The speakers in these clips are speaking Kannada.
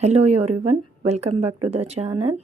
Hello everyone welcome back to the channel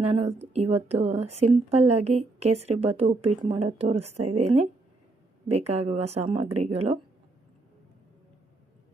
ನಾನು ಇವತ್ತು ಸಿಂಪಲ್ಲಾಗಿ ಕೇಸರಿ ಬಾತು ಉಪ್ಪಿಟ್ಟು ಮಾಡೋದು ತೋರಿಸ್ತಾ ಇದ್ದೀನಿ. ಬೇಕಾಗುವ ಸಾಮಗ್ರಿಗಳು.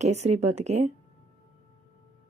ಕೇಸರಿ ಬಾತ್ಗೆ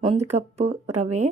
ಒಂದು ಕಪ್ಪು ರವೆ,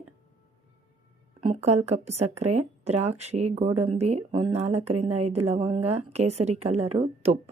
ಮುಕ್ಕಾಲು ಕಪ್ ಸಕ್ಕರೆ, ದ್ರಾಕ್ಷಿ, ಗೋಡಂಬಿ, ಒಂದು ನಾಲ್ಕರಿಂದ ಐದು ಲವಂಗ, ಕೇಸರಿ ಕಲರು, ತುಪ್ಪ.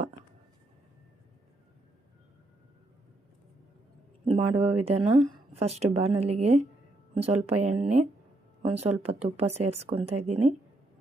ಮಾಡುವ ವಿಧಾನ ಫಸ್ಟ್ ಬಾಣಲಿಗೆ ಒಂದು ಸ್ವಲ್ಪ ಎಣ್ಣೆ, ಒಂದು ಸ್ವಲ್ಪ ತುಪ್ಪ ಸೇರಿಸ್ಕೊತಾ ಇದ್ದೀನಿ.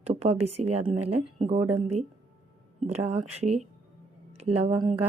ತುಪ್ಪ ಬಿಸಿ ಆದಮೇಲೆ ಗೋಡಂಬಿ, ದ್ರಾಕ್ಷಿ, ಲವಂಗ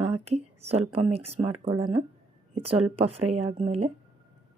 ಹಾಕಿ ಸ್ವಲ್ಪ ಮಿಕ್ಸ್ ಮಾಡ್ಕೊಳ್ಳೋಣ. ಇದು ಸ್ವಲ್ಪ ಫ್ರೈ ಆದಮೇಲೆ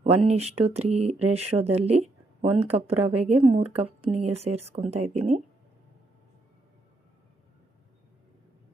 ಒನ್ ಇಷ್ಟು ತ್ರೀ ರೇಷೋದಲ್ಲಿ ಒಂದು ಕಪ್ ರವೆಗೆ ಮೂರು ಕಪ್ ನೀರು ಸೇರಿಸ್ಕೊತಾ ಇದ್ದೀನಿ.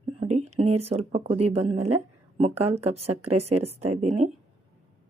ನೋಡಿ, ನೀರು ಸ್ವಲ್ಪ ಕುದಿ ಬಂದಮೇಲೆ ಮುಕ್ಕಾಲು ಕಪ್ ಸಕ್ಕರೆ ಸೇರಿಸ್ತಾ ಇದ್ದೀನಿ.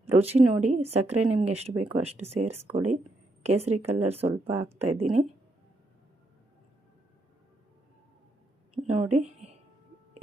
ರುಚಿ ನೋಡಿ, ಸಕ್ಕರೆ ನಿಮ್ಗೆ ಎಷ್ಟು ಬೇಕೋ ಅಷ್ಟು ಸೇರಿಸ್ಕೊಳ್ಳಿ. ಕೇಸರಿ ಕಲರ್ ಸ್ವಲ್ಪ ಹಾಕ್ತಾಯಿದ್ದೀನಿ ನೋಡಿ,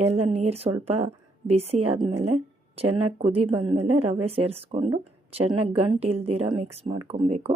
ಎಲ್ಲ ನೀರು ಸ್ವಲ್ಪ ಬಿಸಿ ಆದಮೇಲೆ, ಚೆನ್ನಾಗಿ ಕುದಿ ಬಂದಮೇಲೆ ರವೆ ಸೇರಿಸ್ಕೊಂಡು, ಚೆನ್ನಾಗಿ ಗಂಟು ಇಲ್ದಿರ ಮಿಕ್ಸ್ ಮಾಡ್ಕೊಬೇಕು.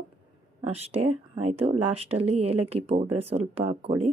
ಅಷ್ಟೇ, ಆಯಿತು. ಲಾಸ್ಟಲ್ಲಿ ಏಲಕ್ಕಿ ಪೌಡರ್ ಸ್ವಲ್ಪ ಹಾಕ್ಕೊಳ್ಳಿ.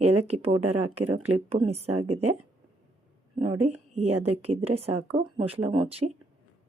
ಏಲಕ್ಕಿ ಪೌಡರ್ ಹಾಕಿರೋ ಕ್ಲಿಪ್ಪು ಮಿಸ್ ಆಗಿದೆ. ನೋಡಿ, ಈ ಅದಕ್ಕಿದ್ರೆ ಸಾಕು. ಮುಸ್ಲ ಮುಚ್ಚಿ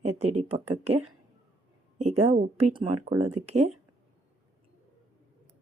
ಎತ್ತಿಡಿ ಪಕ್ಕಕ್ಕೆ. ಈಗ ಉಪ್ಪಿಟ್ಟು ಮಾಡ್ಕೊಳ್ಳೋದಕ್ಕೆ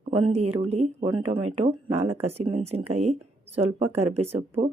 ಒಂದು ಈರುಳ್ಳಿ, ಒಂದು ಟೊಮೆಟೊ, ನಾಲ್ಕು ಹಸಿಮೆಣಸಿನ್ಕಾಯಿ, ಸ್ವಲ್ಪ ಕರಿಬೇಸೊಪ್ಪು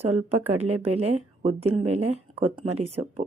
ಸ್ವಲ್ಪ ಕಡಲೆಬೇಳೆ ಉದ್ದಿನಬೇಳೆ ಕೊತ್ತಂಬರಿ ಸೊಪ್ಪು.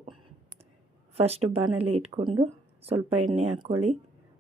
ಫಸ್ಟ್ ಬಾಣಲೆ ಇಟ್ಕೊಂಡು ಸ್ವಲ್ಪ ಎಣ್ಣೆ ಹಾಕ್ಕೊಳ್ಳಿ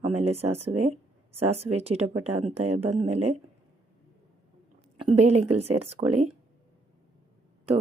ಆಮೇಲೆ ಸಾಸಿವೆ. ಸಾಸಿವೆ ಚಿಟಪಟ ಅಂತ ಬಂದಮೇಲೆ ಬೇಳೆಗಳು ಸೇರಿಸ್ಕೊಳ್ಳಿ. ತು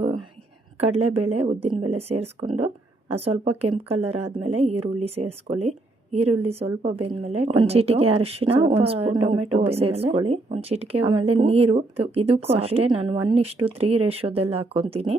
ಕಡಲೆಬೇಳೆ ಉದ್ದಿನಬೇಳೆ ಸೇರಿಸ್ಕೊಂಡು ಆ ಸ್ವಲ್ಪ ಕೆಂಪು ಕಲರ್ ಆದಮೇಲೆ ಈರುಳ್ಳಿ ಸೇರಿಸ್ಕೊಳ್ಳಿ. ಈರುಳ್ಳಿ ಸ್ವಲ್ಪ ಬೆಂದಮೇಲೆ ಒಂದು ಚಿಟಿಕೆ ಅರಿಶಿನ ಒಂದು ಸ್ಪೂನ್ ಟೊಮೆಟೊ ಸೇರಿಸ್ಕೊಳ್ಳಿ. ಒಂದು ಚಿಟಿಕೆ ಆಮೇಲೆ ನೀರು ಇದಕ್ಕೂ ಅಷ್ಟೇ ನಾನು ಒನ್ ಇಷ್ಟು ತ್ರೀ ರೇಷೋದಲ್ಲಿ ಹಾಕ್ಕೊತೀನಿ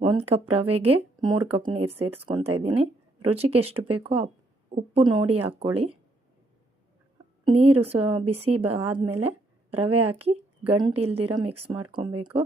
ಒಂದು ಕಪ್ ರವೆಗೆ ಮೂರು ಕಪ್ ನೀರು ಸೇರಿಸ್ಕೊತಾ ಇದ್ದೀನಿ. ರುಚಿಗೆ ಎಷ್ಟು ಬೇಕೋ ಉಪ್ಪು ನೋಡಿ ಹಾಕ್ಕೊಳ್ಳಿ. ನೀರು ಸ ಬಿಸಿ ಬ ಆದಮೇಲೆ ರವೆ ಹಾಕಿ ಗಂಟು ಇಲ್ದಿರ ಮಿಕ್ಸ್ ಮಾಡ್ಕೊಬೇಕು.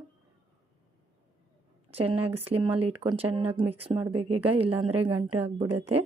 ಚೆನ್ನಾಗಿ ಸ್ಲಿಮ್ಮಲ್ಲಿ ಇಟ್ಕೊಂಡು ಚೆನ್ನಾಗಿ ಮಿಕ್ಸ್ ಮಾಡಬೇಕೀಗ ಇಲ್ಲಾಂದರೆ ಗಂಟೆ ಆಗಿಬಿಡುತ್ತೆ.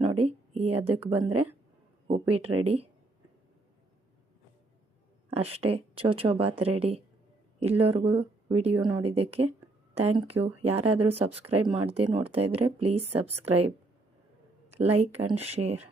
ನೋಡಿ, ಈ ಅದಕ್ಕೆ ಬಂದರೆ ಉಪ್ಪಿಟ್ಟು ರೆಡಿ ಅಷ್ಟೇ, ಚೋಚೋ ಬಾತ್ ರೆಡಿ ಇಲ್ಲೋರ್ಗೂ ವಿಡಿಯೋ ನೋಡಿದ್ದಕ್ಕೆ ಥ್ಯಾಂಕ್ ಯು ಯಾರಾದರೂ ಸಬ್ಸ್ಕ್ರೈಬ್ ಮಾಡದೆ ನೋಡ್ತಾಯಿದ್ರೆ please subscribe like and share